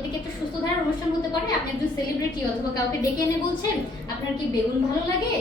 এটা কি একটা সুস্থ ধারার অনুষ্ঠান হতে পারে। আপনি একজন সেলিব্রিটি অথবা কাউকে ডেকে এনে বলছেন, আপনার কি বেগুন ভালো লাগে?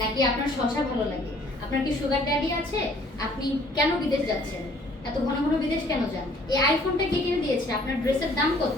নাকি আপনার শশা ভালো লাগে? আপনার কি সুগার ড্যাডি আছে? আপনি কেন বিদেশ যাচ্ছেন? এত ঘন ঘন বিদেশ কেন যান? এই আইফোনটা কে কিনে দিয়েছে? আপনার ড্রেসের দাম কত?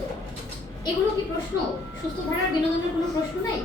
এগুলো কি প্রশ্ন? সুস্থ ধারার বিনোদনের কোনো প্রশ্ন নাই?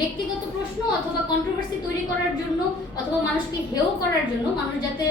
ব্যক্তিগত প্রশ্ন অথবা কন্ট্রোভার্সি তৈরি করার জন্য অথবা মানুষকে হেয় করার জন্য মানুষ যাতে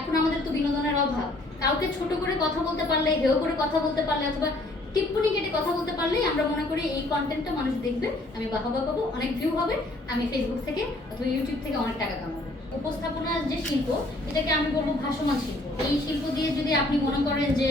এখন আমাদের তো বিনোদনের অভাব। কাউকে ছোট করে কথা বলতে পারলে, হেয় করে কথা বলতে পারলে অথবা টিপ্পনি কেটে কথা বলতে পারলেই আমরা মনে করি এই কন্টেন্টটা মানুষ দেখবে, আমি বাহবা পাবো, অনেক ভিউ হবে, আমি ফেসবুক থেকে অথবা ইউটিউব থেকে অনেক টাকা কামাবো। উপস্থাপনার যে শিল্প, এটাকে আমি বলব ভাসমান শিল্প। এই শিল্প দিয়ে যদি আপনি মনে করেন যে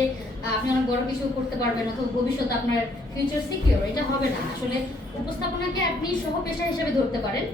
আপনি অনেক বড় কিছু করতে পারবেন অথবা ভবিষ্যতে আপনার ফিউচার সিকিউর এটা হবে না। আসলে উপস্থাপনাকে আপনি সহ পেশা হিসেবে ধরতে পারেন।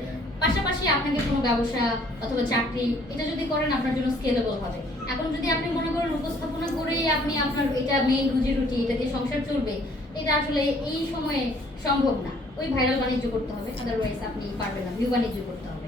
পাশাপাশি আপনাকে কোনো ব্যবসা অথবা চাকরি, এটা যদি করেন আপনার জন্য স্কেলেবল হবে। এখন যদি আপনি মনে করেন উপস্থাপনা করেই আপনি আপনার এটা মেইন রুজি রুটি, এটা দিয়ে সংসার চলবে, এটা আসলে এই সময়ে সম্ভব না। ওই ভাইরাল বাণিজ্য করতে হবে আদারওয়াইজ আপনি পারবেন না ভিউ বাণিজ্য করতে হবে।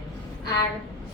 আর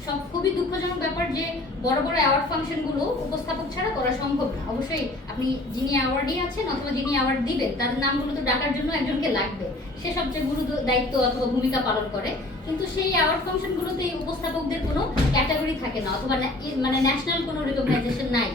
সব খুবই দুঃখজনক ব্যাপার যে বড় বড় অ্যাওয়ার্ড ফাংশনগুলো উপস্থাপক ছাড়া করা সম্ভব না। অবশ্যই আপনি যিনি অ্যাওয়ার্ডই আছেন অথবা যিনি অ্যাওয়ার্ড দিবেন তাদের নামগুলো তো ডাকার জন্য একজনকে লাগবে। সে সবচেয়ে গুরু দায়িত্ব অথবা ভূমিকা পালন করে। কিন্তু সেই অ্যাওয়ার্ড ফাংশনগুলোতে এই উপস্থাপকদের কোনো ক্যাটাগরি থাকে না অথবা মানে ন্যাশনাল কোনো রেকগনাইজেশন নাই।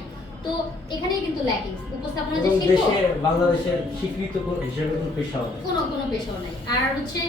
তো এখানেই কিন্তু ল্যাকিং উপস্থাপনা যে শিল্প বাংলাদেশের স্বীকৃত কোনো হিসেবে কোনো পেশা হবে কোনো কোনো পেশাও নাই। আর হচ্ছে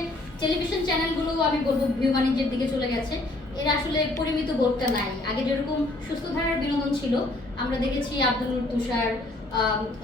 টেলিভিশন চ্যানেলগুলো আমি বলব ভিউ বাণিজ্যের দিকে চলে গেছে। এর আসলে পরিমিত বোধটা নাই। আগে যেরকম সুস্থ ধারার বিনোদন ছিল, আমরা দেখেছি আব্দুল তুষার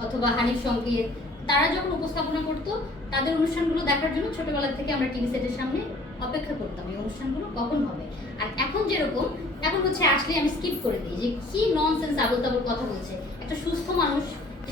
অথবা হানিফ সংকেত, তারা যখন উপস্থাপনা করতো, তাদের অনুষ্ঠানগুলো দেখার জন্য ছোটবেলা থেকে আমরা টিভি সেটের সামনে অপেক্ষা করতাম এই অনুষ্ঠানগুলো কখন হবে। আর এখন যেরকম, এখন হচ্ছে আসলে আমি স্কিপ করে দিই যে কি ননসেন্স আবল তাবল কথা বলছে। একটা সুস্থ মানুষ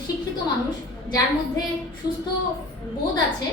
শিক্ষিত মানুষ, যার মধ্যে সুস্থ বোধ আছে,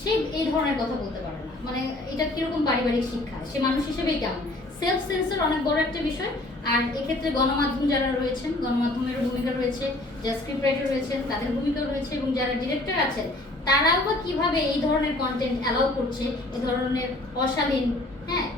সে এই ধরনের কথা বলতে পারে মানে এটা কীরকম পারিবারিক শিক্ষা? সে মানুষ হিসেবেই কেমন? সেলফ সেন্সর অনেক বড় একটা বিষয়। আর এক্ষেত্রে গণমাধ্যম যারা রয়েছেন গণমাধ্যমেরও ভূমিকা রয়েছে যারা স্ক্রিপ্ট রাইটার রয়েছেন তাদের ভূমিকা রয়েছে এবং যারা ডিরেক্টর আছেন তারাও বা কীভাবে এই ধরনের কন্টেন্ট অ্যালাউ করছে? এই ধরনের অশালীন হ্যাঁ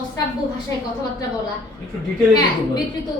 অশ্রাব্য ভাষায় কথাবার্তা বলা। হ্যাঁ বিকৃত।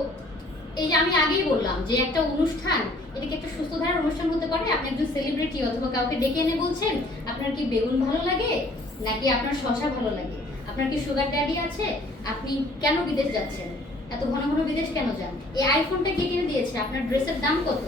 এই যে আমি আগেই বললাম যে একটা অনুষ্ঠান এটাকে একটা সুস্থ ধারার অনুষ্ঠান হতে পারে? আপনি একজন সেলিব্রিটি অথবা কাউকে ডেকে এনে বলছেন আপনার কি বেগুন ভালো লাগে? নাকি আপনার শশা ভালো লাগে? আপনার কি সুগার ড্যাডি আছে? আপনি কেন বিদেশ যাচ্ছেন? এত ঘন ঘন বিদেশ কেন যান? এই আইফোনটা কে কিনে দিয়েছে? আপনার ড্রেসের দাম কত?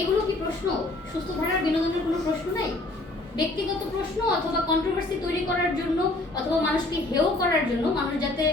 এগুলো কি প্রশ্ন? সুস্থ ধারার বিনোদনের কোনো প্রশ্ন নাই? ব্যক্তিগত প্রশ্ন অথবা কন্ট্রোভার্সি তৈরি করার জন্য অথবা মানুষকে হেয় করার জন্য মানুষ যাতে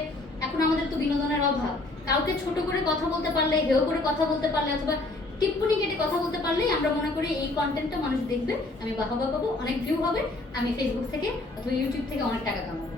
এখন আমাদের তো বিনোদনের অভাব। কাউকে ছোট করে কথা বলতে পারলে, হেয় করে কথা বলতে পারলে অথবা টিপ্পনি কেটে কথা বলতে পারলেই আমরা মনে করি এই কন্টেন্টটা মানুষ দেখবে আমি বাহবা পাবো অনেক ভিউ হবে আমি ফেসবুক থেকে অথবা ইউটিউব থেকে অনেক টাকা কামাবো।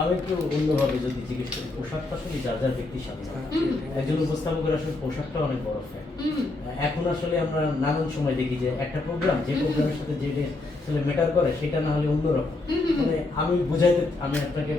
আমি একটু অন্যভাবে যদি জিজ্ঞেস করি পোশাকটা আসলে যার যার ব্যক্তি স্বাধীন একজন উপস্থাপকের আসলে পোশাকটা অনেক বড় ফ্যান এখন আসলে আমরা নানান সময় দেখি যে একটা প্রোগ্রাম যে প্রোগ্রামের সাথে যে আসলে ম্যাটার করে সেটা না হলে অন্যরকম। মানে আমি বুঝাইতে আমি আপনাকে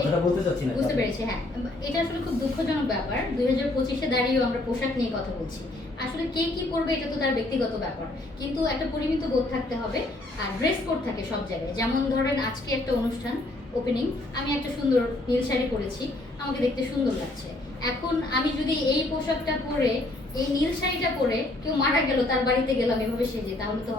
কথাটা বলতে চাচ্ছি না বুঝতে পেরেছি হ্যাঁ। এটা আসলে খুব দুঃখজনক ব্যাপার। দুই হাজার পঁচিশে দাঁড়িয়েও আমরা পোশাক নিয়ে কথা বলছি। আসলে কে কি করবে এটা তো তার ব্যক্তিগত ব্যাপার। কিন্তু একটা পরিমিত বোধ থাকতে হবে আর ড্রেস কোড থাকে সব জায়গায়। যেমন ধরেন আজকে একটা অনুষ্ঠান ওপেনিং আমি একটা সুন্দর নীল শাড়ি পরেছি আমাকে দেখতে সুন্দর লাগছে। এখন আমি যদি এই পোশাকটা পরে এই নীল শাড়িটা পরে কেউ মারা গেল তার বাড়িতে গেলাম এভাবে সেজে তাহলে তো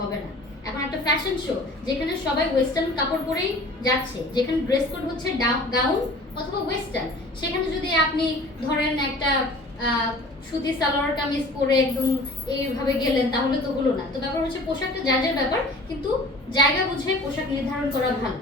হবে না। এখন একটা ফ্যাশন শো যেখানে সবাই ওয়েস্টার্ন কাপড় পরেই যাচ্ছে। যেখানে ড্রেস কোড হচ্ছে গাউন অথবা ওয়েস্টার্ন সেখানে যদি আপনি ধরেন একটা সুতি সালোয়ার কামিজ পরে একদম এইভাবে গেলেন, তাহলে তো হলো না। তো ব্যাপার হচ্ছে পোশাকটা যার ব্যাপার, কিন্তু জায়গা বুঝে পোশাক নির্ধারণ করা ভালো।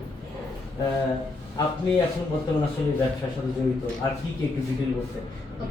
আপনি এখন বর্তমানে আসলে ব্যবসার সাথে জড়িত। আর কি কি একটু ডিটেল বলতে?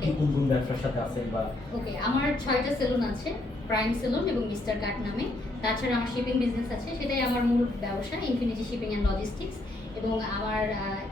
কি কোন কোন ব্যবসার সাথে আছেন বা ওকে আমার ছয়টা সেলুন আছে প্রাইম সেলুন এবং মিস্টার কাট নামে। তাছাড়া আমার শিপিং বিজনেস আছে সেটাই আমার মূল ব্যবসা ইনফিনিটি শিপিং অ্যান্ড লজিস্টিক্স এবং আমার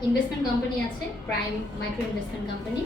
ইনভেস্টমেন্ট কোম্পানি আছে প্রাইম মাইক্রো ইনভেস্টমেন্ট কোম্পানি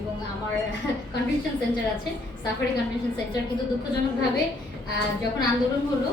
এবং আমার কনভেনশন সেন্টার আছে সাফারি কনভেনশন সেন্টার কিন্তু দুঃখজনকভাবে যখন আন্দোলন হলো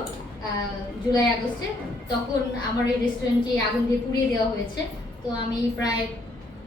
জুলাই আগস্টে তখন আমার এই রেস্টুরেন্টটি আগুন দিয়ে পুড়িয়ে দেওয়া হয়েছে। তো আমি প্রায়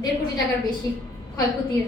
দেড় কোটি টাকার বেশি ক্ষয়ক্ষতির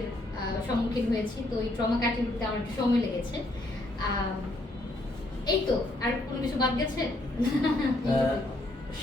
সম্মুখীন হয়েছি। তো এই ট্রমা কাটিয়ে উঠতে আমার একটু সময় লেগেছে। এই তো আর কোনো কিছু বাদ গেছে?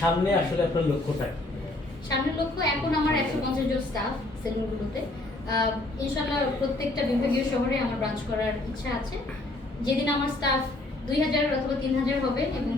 সামনে আসলে আপনার লক্ষ্যটা সামনের লক্ষ্য এখন আমার একশো পঞ্চাশ জন স্টাফ সেলুনগুলোতে। ইনশাল্লাহ প্রত্যেকটা বিভাগীয় শহরে আমার ব্রাঞ্চ করার ইচ্ছা আছে। যেদিন আমার স্টাফ দুই হাজার অথবা তিন হাজার হবে এবং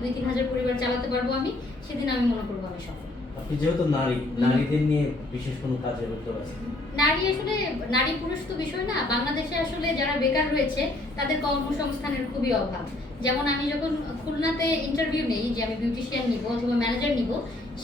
দুই তিন হাজার পরিবার চালাতে পারব আমি সেদিন আমি মনে করব আমি সফল। আপনি যেহেতু নারী নারীদের নিয়ে বিশেষ কোনো কাজের উদ্যোগ আছে? নারী আসলে নারী পুরুষ তো বিষয় না। বাংলাদেশে আসলে যারা বেকার রয়েছে তাদের কর্মসংস্থানের খুবই অভাব। যেমন আমি যখন খুলনাতে ইন্টারভিউ নেই যে আমি বিউটিশিয়ান নিব অথবা ম্যানেজার নিব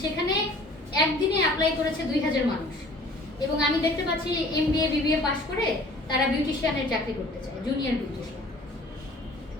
সেখানে একদিনে অ্যাপ্লাই করেছে দুই হাজার মানুষ। এবং আমি দেখতে পাচ্ছি এম বি এ বিবিএ পাশ করে তারা বিউটিশিয়ানের চাকরি করতে চায় জুনিয়র বিউটিশিয়ান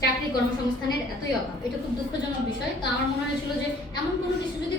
চাকরি কর্মসংস্থানের এতই অভাব। এটা খুব দুঃখজনক বিষয়। তো আমার মনে হয়েছিল যে এমন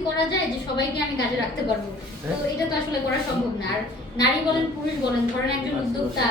করা যায় যে সবাইকে আমি কাজে রাখতে পারব। তো এটা তো আসলে করা সম্ভব না। আর নারী বলেন পুরুষ বলেন ধরেন একজন উদ্যোক্তা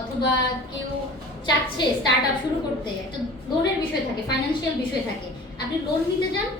অথবা কেউ চাচ্ছে স্টার্ট আপ শুরু করতে একটা লোনের বিষয় থাকে ফাইন্যান্সিয়াল বিষয় থাকে। আপনি লোন নিতে যান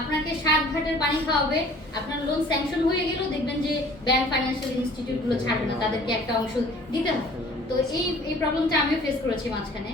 আপনাকে সাত ঘাটের পানি খাওয়াবে আপনার লোন স্যাংশন হয়ে গেলেও দেখবেন যে ব্যাংক ফাইন্যান্সিয়াল ইনস্টিটিউটগুলো ছাড়বে না তাদেরকে একটা অংশ দিতে হবে। তো এই এই প্রবলেমটা আমিও ফেস করেছি মাঝখানে।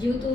যেহেতু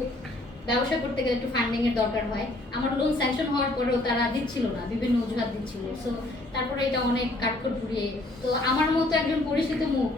ব্যবসা করতে গেলে একটু ফান্ডিং এর দরকার হয়। আমার লোন স্যাংশন হওয়ার পরেও তারা দিচ্ছিল না বিভিন্ন অজুহাত দিচ্ছিল। সো তারপরে এটা অনেক কাঠখড় পুড়িয়ে তো আমার মতো একজন পরিচিত মুখ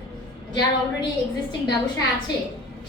যার অলরেডি এক্সিস্টিং ব্যবসা আছে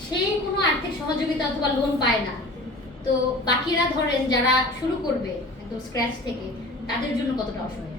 সেই কোনো আর্থিক সহযোগিতা অথবা লোন পায় না। তো বাকিরা ধরেন যারা শুরু করবে একদম স্ক্র্যাচ থেকে তাদের জন্য কতটা অসহায়?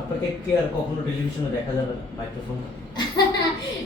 আপনাকে কি আর কখনো টেলিভিশনে দেখা যাবে না? মাইক্রোফোন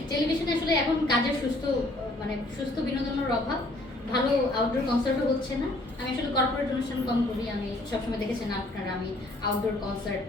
টেলিভিশনে আসলে এখন কাজের সুস্থ মানে সুস্থ বিনোদনের অভাব। ভালো আউটডোর কনসার্টও হচ্ছে না। আমি আসলে কর্পোরেট অনুষ্ঠান কম করি আমি সবসময় দেখেছেন আপনারা আমি আউটডোর কনসার্ট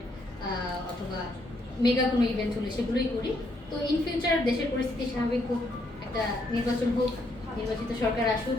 অথবা মেগা কোনো ইভেন্ট হলে সেগুলোই করি। তো ইন ফিউচার দেশের পরিস্থিতি স্বাভাবিক হোক একটা নির্বাচন হোক নির্বাচিত সরকার আসুক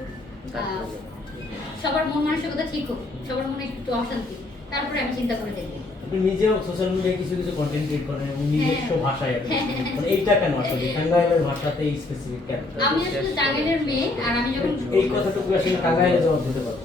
সবার মন মানসিকতা ঠিক হোক সবার মনে একটু অশান্তি তারপরে আমি চিন্তা করে দেখি আপনি নিজেও সোশ্যাল মিডিয়ায় কিছু কিছু কন্টেন্ট ক্রিয়েট করেন এবং নিজস্ব হ্যাঁ। ভাষায় হ্যাঁ। মানে এইটা কেন আসলে? টাঙ্গাইলের ভাষাতে স্পেসিফিক কেন? আমি আসলে টাঙ্গাইলের মেয়ে আর আমি যখন এই কথাটুকু আসলে টাঙ্গাইলে জবাব দিতে পারব।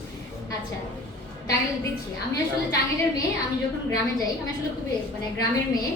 আচ্ছা টাঙ্গাইল দিচ্ছি। আমি আসলে টাঙ্গাইলের মেয়ে আমি যখন গ্রামে যাই আমি আসলে খুবই মানে গ্রামের মেয়ে।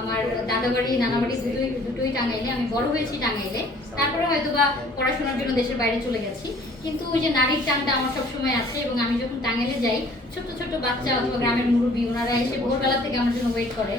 আমার দাদা বাড়ি নানা বাড়ি দুটোই দুটোই টাঙ্গাইলে। আমি বড় হয়েছি টাঙ্গাইলে। তারপরে হয়তো বা পড়াশোনার জন্য দেশের বাইরে চলে গেছি। কিন্তু ওই যে নারীর টানটা আমার সবসময় আছে এবং আমি যখন টাঙ্গাইলে যাই ছোট ছোট বাচ্চা অথবা গ্রামের মুরব্বী ওনারা এসে ভোরবেলা থেকে আমার জন্য ওয়েট করে।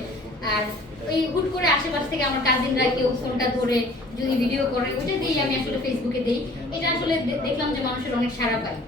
আর ওই হুট করে আশেপাশ থেকে আমার কাজিনরা কেউ ফোনটা ধরে যদি ভিডিও করে, ওইটা দিয়েই আমি আসলে ফেসবুকে দিই। এটা আসলে দেখলাম যে মানুষের অনেক সাড়া পায়।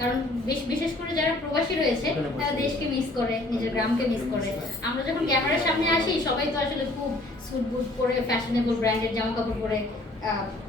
কারণ বেশ বিশেষ করে যারা প্রবাসী রয়েছে, তারা দেশকে মিস করে, নিজের গ্রামকে মিস করে। আমরা যখন ক্যামেরার সামনে আসি, সবাই তো আসলে খুব স্যুট বুট পরে ফ্যাশনেবল ব্র্যান্ডের জামা কাপড় পরে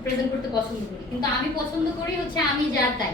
প্রেজেন্ট করতে পছন্দ করি। কিন্তু আমি পছন্দ করি হচ্ছে আমি যা তাই।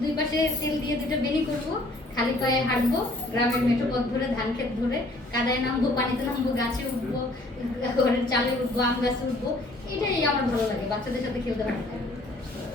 দুই পাশে তেল দিয়ে দুটো বেনি করব খালি পায়ে হাঁটবো গ্রামের মেঠো পথ ধরে ধান ক্ষেত ধরে কাদায় নামবো পানিতে নামবো গাছে উঠবো ঘরের চালে উঠবো আম গাছে উঠবো এটাই আমার ভালো লাগে বাচ্চাদের সাথে খেলতে ভালো লাগে।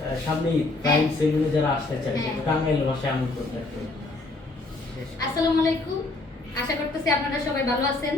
আহ, সামনেই প্রাইম সেলুনে যারা আসতে চায় হ্যাঁ। টাঙ্গাইল ভাষায় এমন করতে আসসালামু আলাইকুম। আশা করতেছি আপনারা সবাই ভালো আছেন।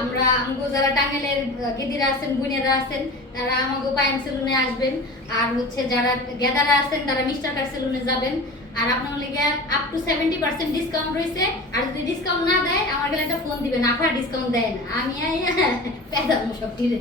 আমরা আমগো যারা টাঙ্গাইলের গেদিরা আছেন বুনিয়ারা আছেন, তারা আমাগো পায়ন সেলুনে আসবেন। আর হচ্ছে যারা গেদারা আছেন, তারা মিস্টার কার সেলুনে যাবেন। আর আপনার লিগে up to seventy percent discount রয়েছে। আর যদি ডিসকাউন্ট না দেয়, আমার গেলে একটা ফোন দিবেন। আপনার ডিসকাউন্ট দেয় না। আমি পেদাম সব টিরে